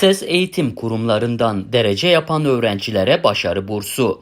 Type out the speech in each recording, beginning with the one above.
SES eğitim kurumlarından derece yapan öğrencilere başarı bursu.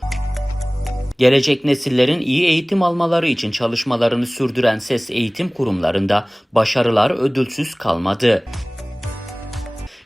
Gelecek nesillerin iyi eğitim almaları için çalışmalarını sürdüren SES eğitim kurumlarında başarılar ödülsüz kalmadı.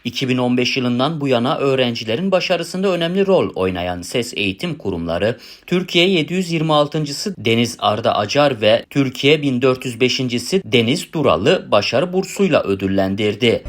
2015 yılından bu yana öğrencilerin başarısında önemli rol oynayan SES eğitim kurumları, Türkiye 726.sı Deniz Arda Acar ve Türkiye 1405.si Deniz Duralı başarı bursuyla ödüllendirdi.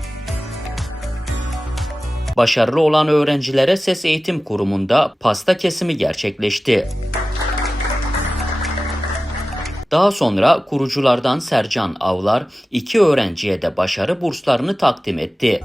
Başarılı olan öğrencilere SES Eğitim Kurumu'nda pasta kesimi gerçekleşti. Daha sonra kuruculardan Sercan Avlar iki öğrenciye de başarı burslarını takdim etti.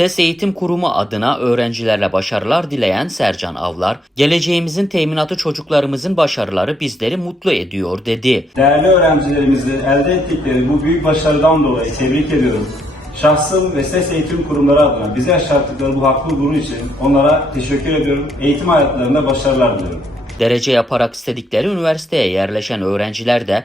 Ses Eğitim Kurumu adına öğrencilerle başarılar dileyen Sercan Avlar, geleceğimizin teminatı çocuklarımızın başarıları bizleri mutlu ediyor dedi. Değerli öğrencilerimizi elde ettikleri bu büyük başarıdan dolayı tebrik ediyorum. Şahsım ve SES eğitim kurumları adına bize yaşattıkları bu haklı gurur için onlara teşekkür ediyorum. Eğitim hayatlarında başarılar diliyorum. Derece yaparak istedikleri üniversiteye yerleşen öğrenciler de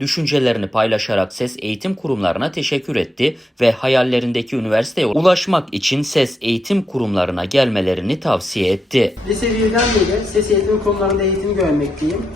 düşüncelerini paylaşarak SES eğitim kurumlarına teşekkür etti ve hayallerindeki üniversiteye ulaşmak için SES eğitim kurumlarına gelmelerini tavsiye etti. Lise 1'den beri ses eğitim kurumlarında eğitim görmekteyim.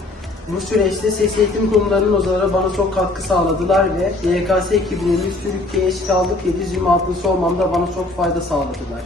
Bu süreçte ses eğitim kurumlarının hocaları bana çok katkı sağladılar ve YKS ekibinin Türkiye eşit aldık 726'sı olmamda bana çok fayda sağladılar.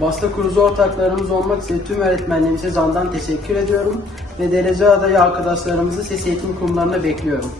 Başta kurucu ortaklarımız olmak üzere tüm öğretmenlerimize candan teşekkür ediyorum ve derece adayı arkadaşlarımızı ses eğitim kurumlarına bekliyorum.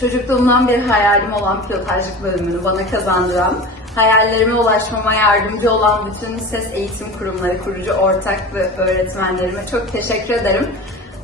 Çocukluğumdan beri hayalim olan pilotajlık bölümünü bana kazandıran, hayallerime ulaşmama yardımcı olan bütün ses eğitim kurumları, kurucu ortak ve öğretmenlerime çok teşekkür ederim.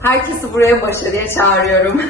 Herkesi buraya başarıya çağırıyorum.